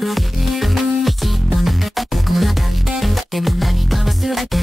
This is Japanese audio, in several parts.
歩いてる道の中で僕も流れてでも何か忘れて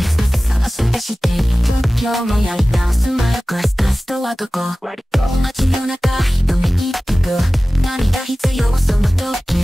探してしている今日もやり直すマイクスタストはどこ街の中人に一服何が必要その時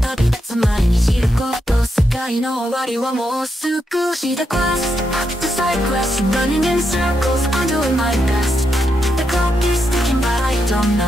旅立つ前に知ること世界の終わりはもう少しで quest The side quest running in circles I'm doing my best The clock is ticking but I don't know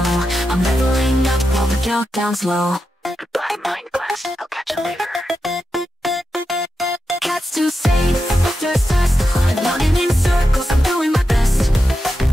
I'm leveling up while the countdown's low Goodbye mind quest I'll catch you later Cats too safe After starts to hunt running in circles I'm doing my best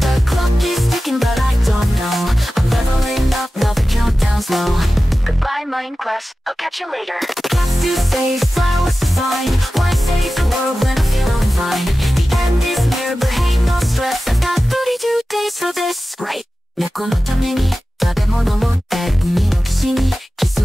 The clock is ticking but I don't know I'm leveling up while the countdown's low Goodbye mind quest I'll catch you later Cats too safe Flowers to sign Why save the world when I'm feeling fine The end is near but hey no stress I've got 32 days for this Right 猫のために食べ物持って海の岸にキス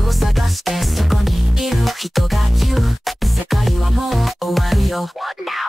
を探してそこにいる人が言う世界はもう終わるよ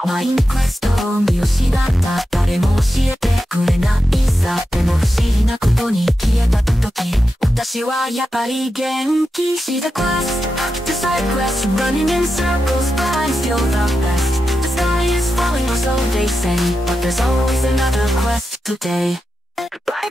マインクエストを見失った誰も教えてくれないさでも不思議なことに消えた時私はやっぱり元気して quest The side quest running in circles but I'm still the best The sky is falling or so they say But there's always another quest today Goodbye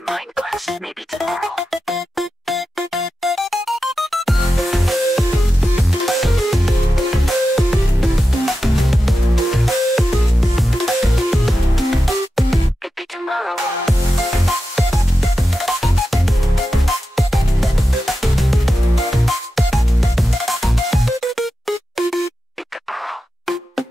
Bye.